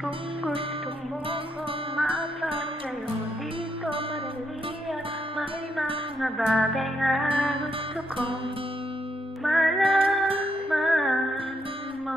Kung gusto mo kong mapasayo Dito madali at may mga bagay na gusto kong malaman mo.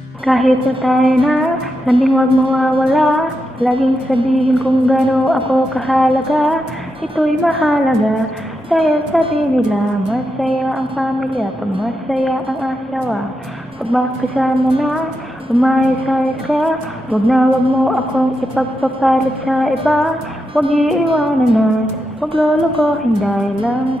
Kahit na tayo na, lambing wag mawawala. Laging sabihin kung gano ako kahalaga Ito'y mahalaga Dahil sabi nila, masaya ang pamilya Pag masaya ang asawa. Pag makasama na, umayos-ayos ka Wag na wag mo akong ipagpapalit sa iba. Wag iiwanan at wag lolokohin Dahil lang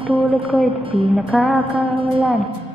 tulad ko ito di nakakawalan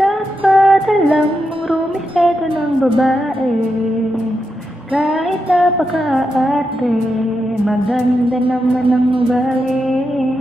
dapat alam mong rumispeto ng babae Kahit napaka-arte Maganda naman ang ugali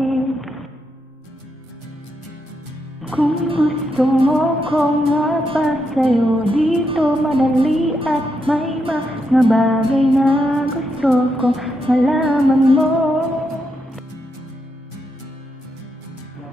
Kung gusto mo kong mapasayo Dito madali at may mga bagay na gusto kong malaman mo.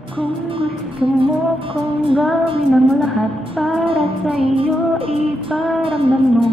Kung gusto mo kong gawin ang lahat para sa iyo Iparamdam mo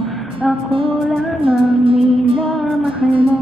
ako lang ang minamahal mo.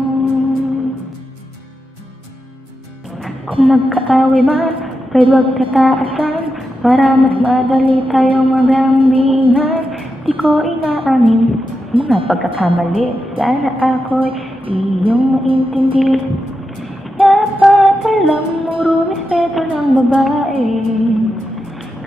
Kung magkaaway man, pwede wag kataasan Para mas madali tayong maglambingan Di ko inaamin mga pagkakamali Sana ako'y iyong maintindi. Dapat alam mo rumispeto ng babae.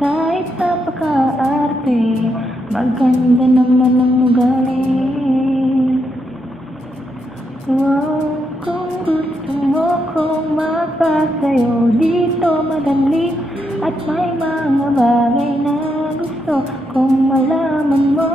Kahit napaka-arte Maganda naman ang ugali. Wow, kong mapasayo Dito madali At may mga bagay na gusto kong malaman mo.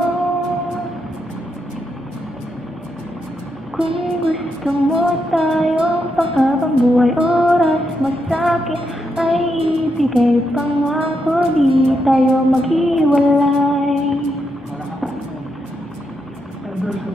Kung gusto mo tayong panghabang buhay Oras masakit ay ibigay Pangako di tayo maghiwalay.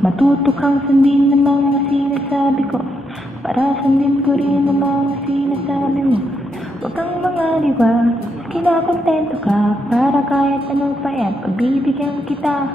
Matuto kang sundin ng mga sinasabi ko Para sundin ko rin ang mga sinasabi mo Huwag kang mangaliwa Kinakontento ka. Para kahit ano pa yan Pagbibigyan kita.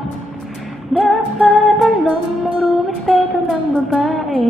Dapat alam mong rumispeto ng babae.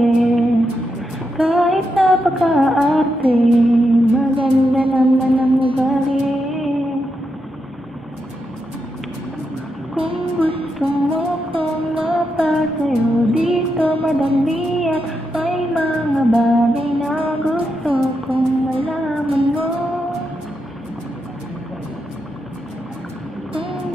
Kahit napaka-arte Maganda naman ang ugali Kung gusto mo kong mapasayo Dito madali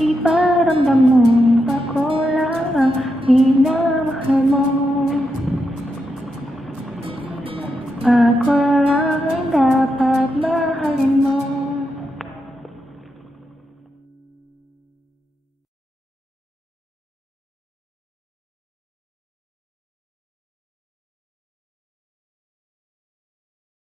Iparamdam mo ako lang ang minamahal mo